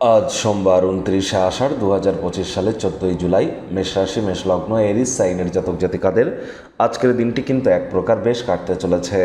আজ সোমবার উনত্রিশে আষাঢ় দু হাজার পঁচিশ সালের চোদ্দোই জুলাই, মেষ রাশি, মেষ লগ্ন, এরিস, সাইনের জাতক জাতিকাদের আজকের দিনটি কিন্তু এক প্রকার বেশ কাটতে চলেছে।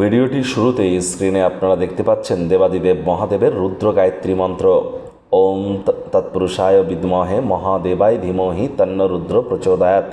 ভিডিওটির শুরুতেই স্ক্রিনে আপনারা দেখতে পাচ্ছেন দেবাদিদেব মহাদেবের রুদ্র গায়ত্রী মন্ত্র। ওম তৎপুরুষায় বিদ্মহে মহাদেবায় ধীমহি তন্ন রুদ্র প্রচোদয়াত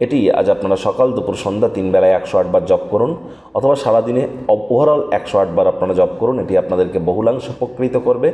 এটি আজ আপনারা সকাল দুপুর সন্ধ্যা তিন বেলায় একশো আটবার জপ করুন অথবা সারাদিনে ওভারঅল একশো আটবার আপনারা জপ করুন, এটি আপনাদেরকে বহুলাংশ উপকৃত করবে।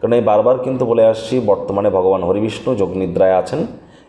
কারণ এই বারবার কিন্তু বলে আসছি, বর্তমানে ভগবান হরিবিষ্ণু যোগনিদ্রায় আছেন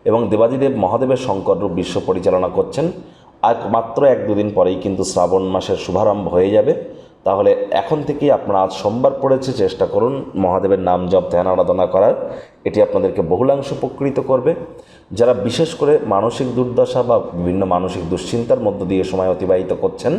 এবং দেবাদিদেব মহাদেবের শঙ্কর রূপ বিশ্ব পরিচালনা করছেন। আর মাত্র এক দুদিন পরেই কিন্তু শ্রাবণ মাসের শুভারম্ভ হয়ে যাবে। তাহলে এখন থেকেই আপনারা আজ সোমবার পড়েছে, চেষ্টা করুন মহাদেবের নাম জপ, ধ্যান, আরাধনা করার। এটি আপনাদেরকে বহুলাংশ উপকৃত করবে। যারা বিশেষ করে মানসিক দুর্দশা বা বিভিন্ন মানসিক দুশ্চিন্তার মধ্য দিয়ে সময় অতিবাহিত করছেন,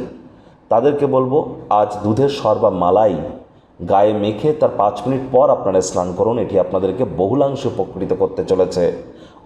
তাদেরকে বলব, আজ দুধের সর বা মালাই গায়ে মেখে তার পাঁচ মিনিট পর আপনারা স্নান করুন। এটি আপনাদেরকে বহুলাংশে উপকৃত করতে চলেছে।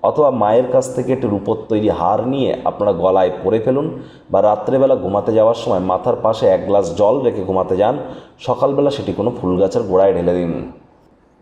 অথবা মায়ের কাছ থেকে একটি রূপোর তৈরি হার নিয়ে আপনারা গলায় পরে ফেলুন বা রাত্রেবেলা ঘুমাতে যাওয়ার সময় মাথার পাশে এক গ্লাস জল রেখে ঘুমাতে যান। সকালবেলা সেটি কোনো ফুল গাছের গোড়ায় ঢেলে দিন।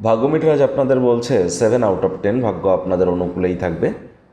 ভাগ্যমিটার আজ আপনাদের বলছে সেভেন আউট অফ টেন ভাগ্য আপনাদের অনুকূলেই থাকবে।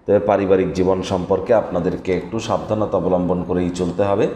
তবে পারিবারিক জীবন সম্পর্কে আপনাদেরকে একটু সাবধানতা অবলম্বন করেই চলতে হবে।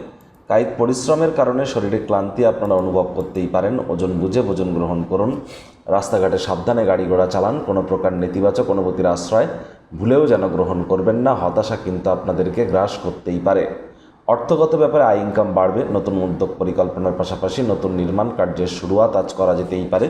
কায়িক পরিশ্রমের কারণে শরীরে ক্লান্তি আপনারা অনুভব করতেই পারেন। ওজন বুঝে ভোজন গ্রহণ করুন। রাস্তাঘাটে সাবধানে গাড়ি ঘোড়া চালান। কোনো প্রকার নেতিবাচক অনুভূতির আশ্রয় ভুলেও যেন গ্রহণ করবেন না। হতাশা কিন্তু আপনাদেরকে গ্রাস করতেই পারে। অর্থগত ব্যাপারে আয় ইনকাম বাড়বে। নতুন উদ্যোগ পরিকল্পনার পাশাপাশি নতুন নির্মাণ কার্যের শুরুয়াত আজ করা যেতেই পারে।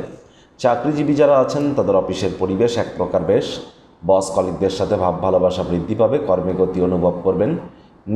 চাকরিজীবী যারা আছেন, তাদের অফিসের পরিবেশ এক প্রকার বেশ। বস কলিকদের সাথে ভাব ভালোবাসা বৃদ্ধি পাবে। কর্মে গতি অনুভব করবেন।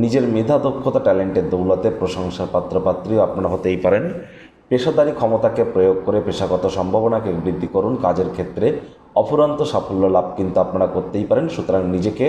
নিজের মেধা দক্ষতা, ট্যালেন্টের দৌলতে প্রশংসার পাত্রপাত্রীও আপনারা হতেই পারেন। পেশাদারি ক্ষমতাকে প্রয়োগ করে পেশাগত সম্ভাবনাকে বৃদ্ধি করুন। কাজের ক্ষেত্রে অফুরন্ত সাফল্য লাভ কিন্তু আপনারা করতেই পারেন। সুতরাং নিজেকে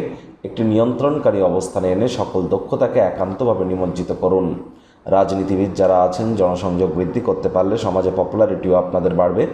একটি নিয়ন্ত্রণকারী অবস্থানে এনে সকল দক্ষতাকে একান্তভাবে নিমজ্জিত করুন। রাজনীতিবিদ যারা আছেন, জনসংযোগ বৃদ্ধি করতে পারলে সমাজে পপুলারিটিও আপনাদের বাড়বে।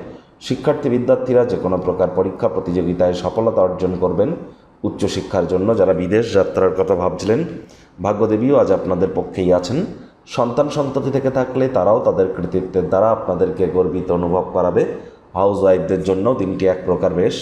শিক্ষার্থী, বিদ্যার্থীরা যে কোনো প্রকার পরীক্ষা, প্রতিযোগিতায় সফলতা অর্জন করবেন। উচ্চশিক্ষার জন্য যারা বিদেশ যাত্রার কথা ভাবছিলেন ভাগ্যদেবীও আজ আপনাদের পক্ষেই আছেন। সন্তান সন্ততি থেকে থাকলে তারাও তাদের কৃতিত্বের দ্বারা আপনাদেরকে গর্বিত অনুভব করাবে। হাউস ওয়াইফদের জন্য দিনটি এক প্রকার বেশ।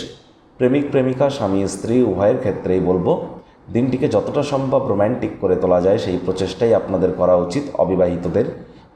প্রেমিক, প্রেমিকা, স্বামী, স্ত্রী, উভয়ের ক্ষেত্রেই বলব, দিনটিকে যতটা সম্ভব রোম্যান্টিক করে তোলা যায়, সেই প্রচেষ্টাই আপনাদের করা উচিত অবিবাহিতদের।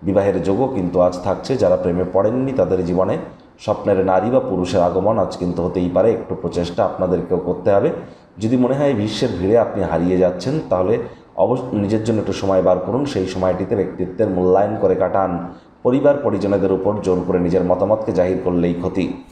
বিবাহের যোগও কিন্তু আজ থাকছে, যারা প্রেমে পড়েননি তাদের জীবনে। স্বপ্নের নারী বা পুরুষের আগমন আজ কিন্তু হতেই পারে, একটু প্রচেষ্টা আপনাদেরকেও করতে হবে। যদি মনে হয় বিশ্বের ভিড়ে আপনি হারিয়ে যাচ্ছেন, তাহলে অবশ্য নিজের জন্য একটু সময় বার করুন, সেই সময়টিতে ব্যক্তিত্বের মূল্যায়ন করে কাটান। পরিবার পরিজনদের উপর জোর করে নিজের মতামতকে জাহির করলেই ক্ষতি।